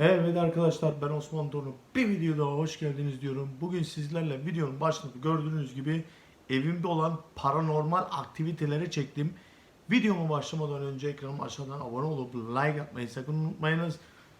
Evet arkadaşlar ben Osman Torun. Bir video daha hoş geldiniz diyorum. Bugün sizlerle videonun başında gördüğünüz gibi evimde olan paranormal aktiviteleri çektim. Videoma başlamadan önce ekranım aşağıdan abone olup like atmayı sakın unutmayınız.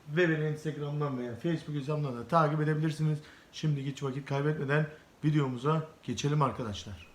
Ve beni Instagram'dan veya Facebook hesabımdan da takip edebilirsiniz. Şimdi hiç vakit kaybetmeden videomuza geçelim arkadaşlar.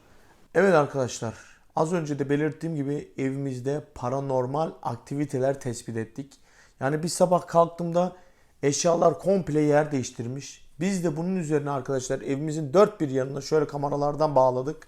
Evet arkadaşlar az önce de belirttiğim gibi evimizde paranormal aktiviteler tespit ettik. Yani bir sabah kalktığımda eşyalar komple yer değiştirmiş. Biz de bunun üzerine arkadaşlar evimizin dört bir yanına şöyle kameralardan bağladık.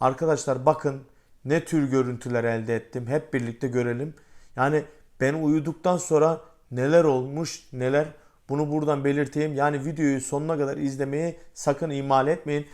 Arkadaşlar bakın ne tür görüntüler elde ettim. Hep birlikte görelim. Yani ben uyuduktan sonra neler olmuş neler bunu buradan belirteyim. Yani videoyu sonuna kadar izlemeyi sakın ihmal etmeyin.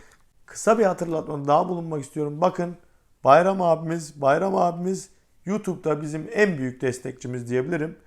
Kısa bir hatırlatma daha bulunmak istiyorum. Bakın Bayram abimiz, Bayram abimiz YouTube'da bizim en büyük destekçimiz diyebilirim.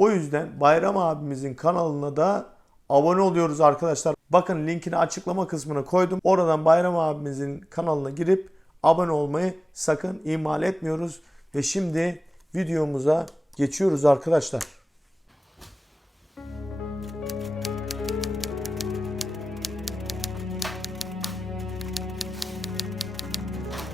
O yüzden Bayram abimizin kanalına da abone oluyoruz arkadaşlar. Bakın linkini açıklama kısmına koydum. Oradan Bayram abimizin kanalına girip abone olmayı sakın ihmal etmiyoruz. Ve şimdi videomuza geçiyoruz arkadaşlar.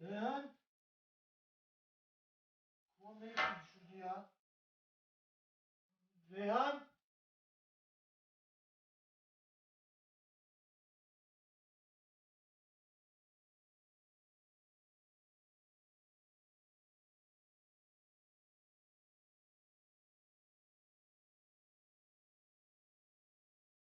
Reyhan. Ulan ne yapıyorsun şurada ya? Reyhan.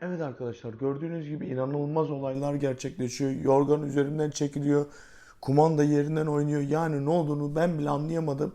Evet arkadaşlar gördüğünüz gibi inanılmaz olaylar gerçekleşiyor. Yorgan üzerinden çekiliyor. Kumanda yerinden oynuyor. Yani ne olduğunu ben bile anlayamadım.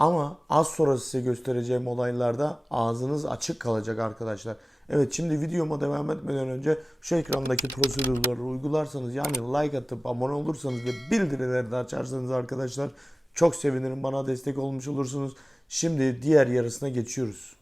Ama az sonra size göstereceğim olaylarda ağzınız açık kalacak arkadaşlar. Evet şimdi videoma devam etmeden önce şu ekrandaki prosedürleri uygularsanız yani like atıp abone olursanız ve bildirileri de açarsanız arkadaşlar çok sevinirim bana destek olmuş olursunuz. Şimdi diğer yarısına geçiyoruz.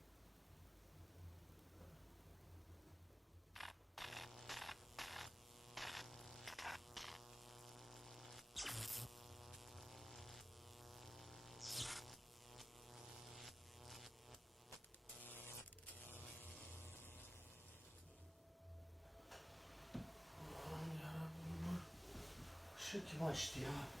Şu kim açtı ya?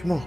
Kim o?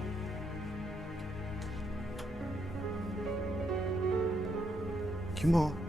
Kim o?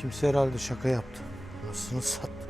Kimse herhalde şaka yaptı. Nasıl sattı?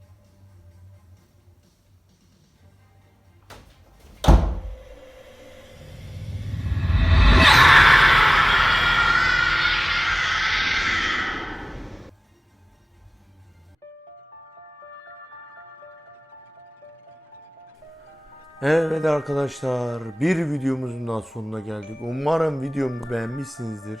Evet arkadaşlar bir videomuzun daha sonuna geldik. Umarım videomu beğenmişsinizdir.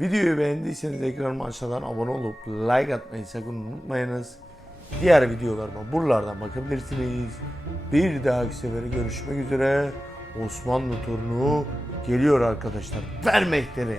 Videoyu beğendiyseniz ekranıma aşağıdan abone olup like atmayı sakın unutmayınız. Diğer videolarıma buralardan bakabilirsiniz. Bir dahaki sefere görüşmek üzere. Osmanlı turnu geliyor arkadaşlar. Vermekleri.